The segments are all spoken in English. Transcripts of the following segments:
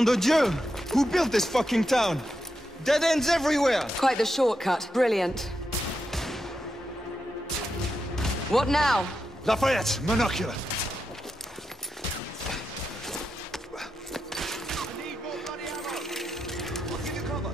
Nom de Dieu! Who built this fucking town? Dead ends everywhere! Quite the shortcut. Brilliant. What now? Lafayette, monocular. I need more bloody ammo! What can you cover?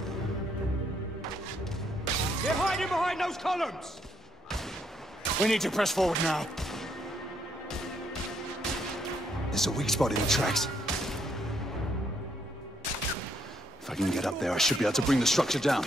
They're hiding behind those columns! We need to press forward now. There's a weak spot in the tracks. I can get up there, I should be able to bring the structure down.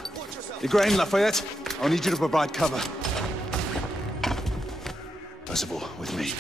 Igraine, Lafayette, I'll need you to provide cover. Perceval, with me.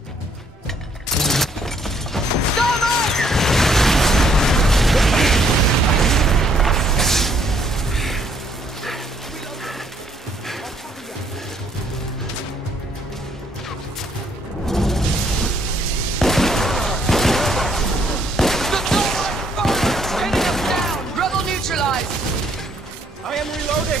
Reloading!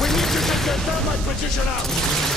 We need to get their thermite position out!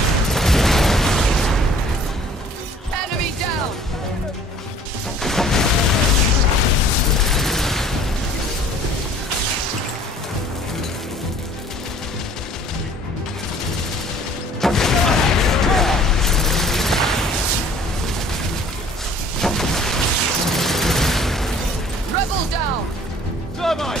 Thermite!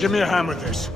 Give me a hand with this.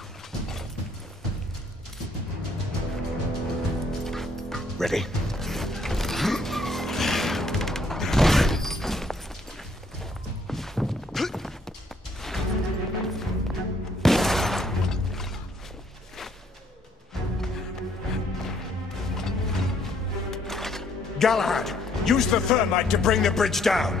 Galahad, use the thermite to bring the bridge down.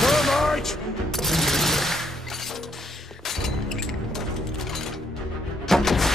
Thermite!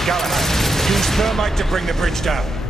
Galahad, use thermite to bring the bridge down.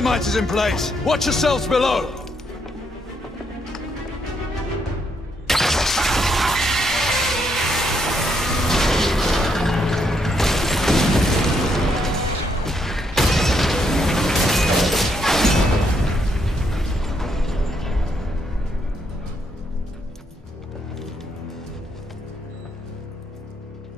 Thermite is in place. Watch yourselves below.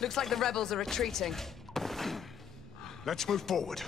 Looks like the rebels are retreating. Let's move forward.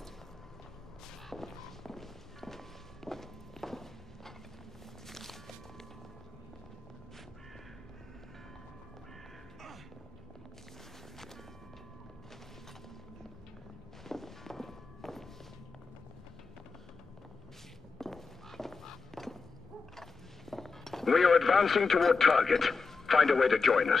We are advancing toward target. Find a way to join us.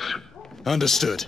Understood.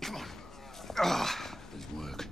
Come on. Ah, this work.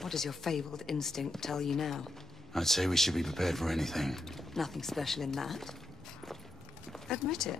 What does your fabled instinct tell you now? I'd say we should be prepared for anything. Nothing special in that. Admit it.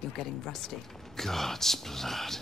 You're getting rusty. God's blood.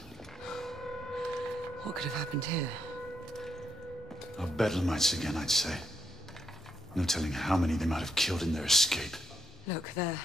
What could have happened here? Of Bedlamites again, I'd say. No telling how many they might have killed in their escape. Look, there.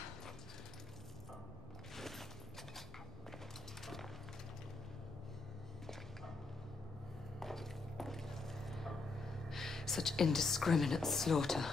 Indiscriminate slaughter.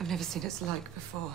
I've never seen its like before.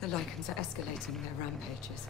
The Lycans are escalating their rampages.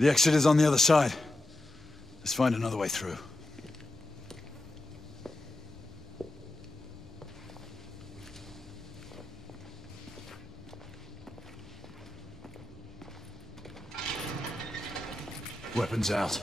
The exit is on the other side. Let's find another way through. Weapons out.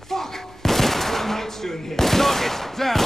Fuck! What are knights doing here? Target down!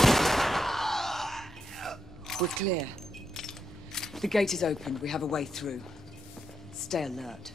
We're clear. The gate is open. We have a way through. Stay alert.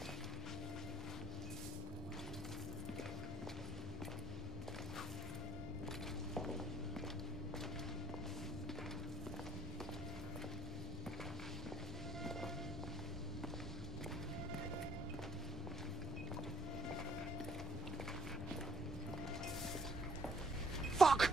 Fuck!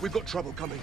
We've got trouble coming.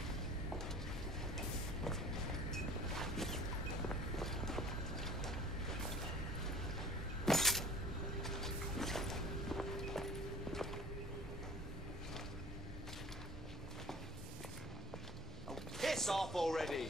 Off already!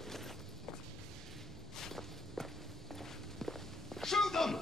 Shoot them!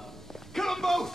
Kill them both!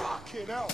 Fucking hell!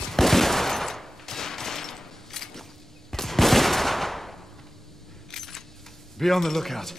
Be on the lookout.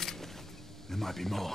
There might be more.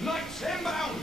Knights inbound!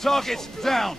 Targets down!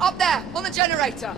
Up there, on the generator.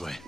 Way.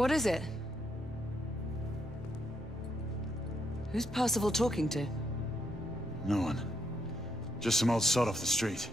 What is it? Who's Perceval talking to? No one. Just some old sod off the street.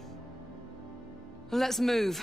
Well, let's move.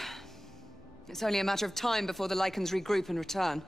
It's only a matter of time before the Lycans regroup and return.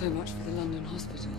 So much for the London hospital.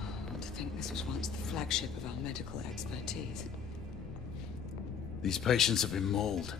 Oh, to think this was once the flagship of our medical expertise. These patients have been mauled.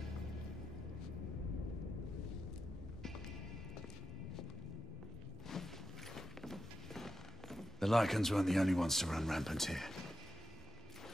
The Lycans weren't the only ones to run rampant here.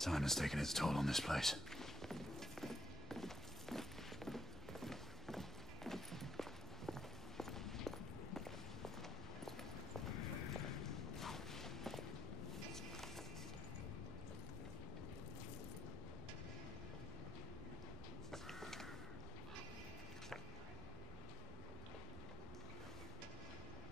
Time has taken its toll on this place.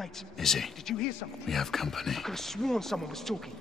Hey, mate. Izzy, Did you hear something? we have company. I could have sworn someone was talking.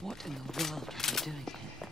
What in the world are they doing here?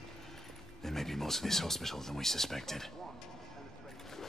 There may be more to this hospital than we suspected.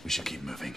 We should keep moving.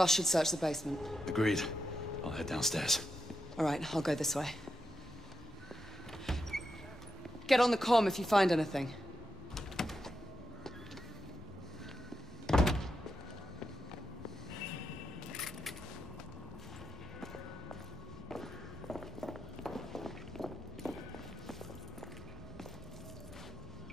Of us should search the basement. Agreed. I'll head downstairs. All right, I'll go this way. Get on the comm if you find anything.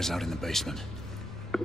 Power's out in the basement.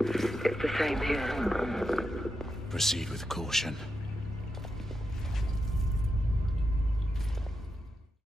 It's the same here. Proceed with caution.